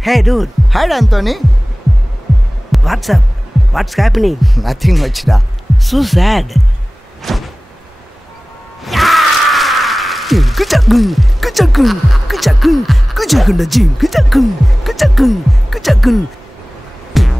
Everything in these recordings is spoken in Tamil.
Hey, dude, Hi, Anthony. what's up? What's happening? Nothing much, da. So sad. Kucakung, kucakung, kucakung, kucakung jing, kucakung, kucakung, kucakung.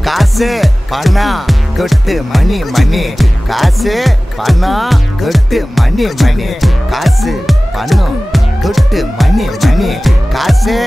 காசு பணம் கொட்டு மணி மணி காசு பணம் கொட்டு மணி மணி காசு பணம் கொட்டு மணி மணி காசு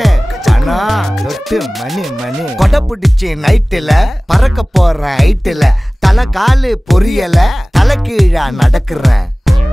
பத்து மணி மணி கொடை பிடிச்சி நைட்டுல பறக்க போற ஹைட்டுல தலை காலு பொரியல தலை கீழா நடக்கிறேன்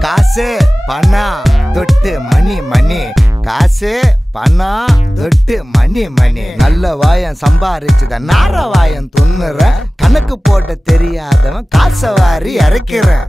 காசு பணம் தொட்டு மணி மணி. காசு பணம் தொட்டு மணி மணி. நல்ல வாயம் சம்பாரிச்சுத நார வாயம் துண்ணுற. கணக்கு போட்ட தெரியாதவன் காசை வாரி இறக்கிறேன்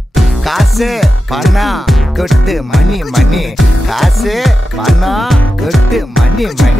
காசு பணம் தொட்டு மணி மணி. காசு பணம் தொட்டு மணி மணி.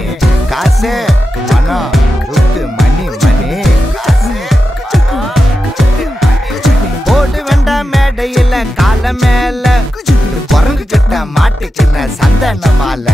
மேல. மேல குரங்கு கிட்ட மாட்டுச்சுன்ன சந்தன மாலை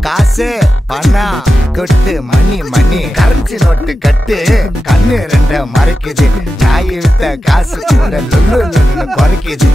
காசு பணம் கொட்டு மணி மணி கரன்சி நோட்டு கட்டு. கண்ணு ரெண்ட மறைக்குது. நாய் வித்த காசு கூட லுல்லு லுல்லுன்னு குறைக்குது.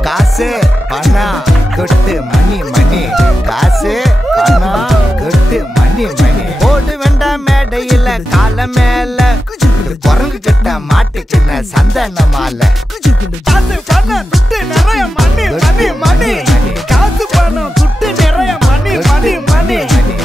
காசு பணம் கொட்டு மணி மணி. காசு பணம் கொட்டு மணி மணி. போட்டு வேண்டாம் மேடையில கால மேல. குரங்கு கிட்ட மாட்டுச்சுன்ன சந்தன மாலை மணி மணி. காசு பணம் துட்டு நிறைய மணி மணி மணி.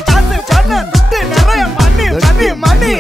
காசு பணம் துட்டு நிறைய மணி மணி மணி.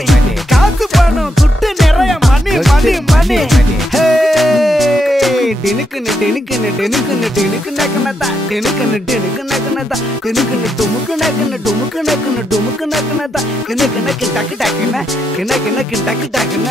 காசு பணம் துட்டு நிறைய மணி மணி மணி. ஹே டினுக்குன்னு டினுக்குன்னு டினுக்குன்னு டினுக்கு நக்கனதா டினுக்குன்னு டினுக்கு நக்கனதா டினுக்குன்னு டுமுக்கு நக்கன டுமுக்கு நக்கன டுமுக்கு நக்கனதா கிண டக்குன டக்குன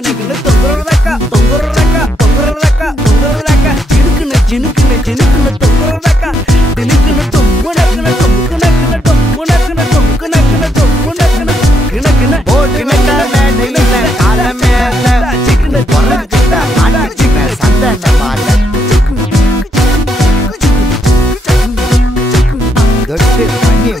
தொட்டு right here.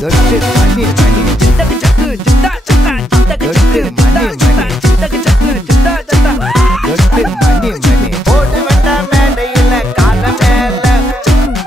தொட்டு மணி மணி சிட்டக்கு right here. சிட்டா சிட்டக்கு தொட்டு மணி மணி சிட்டக்கு சக்கு சிட்டா சிட்டா தொட்டு மணி மணி போட்டு வேண்டாம் மேடையில கால மேல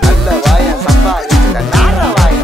நல்ல வாய சம்பாதிச்சுட நார வாய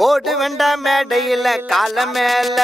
போட்டு வேண்டாம் மேடையில கால மேல.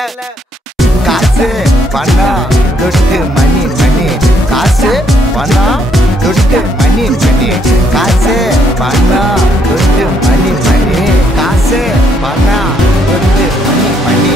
காசு பணம் துட்டு மணி மணி. காசு பணம் துட்டு மணி மணி காசு பணம் துட்டு மணி மணி காசு பணம் துட்டு மணி மணி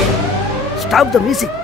ஸ்டாப் த மியூசிக்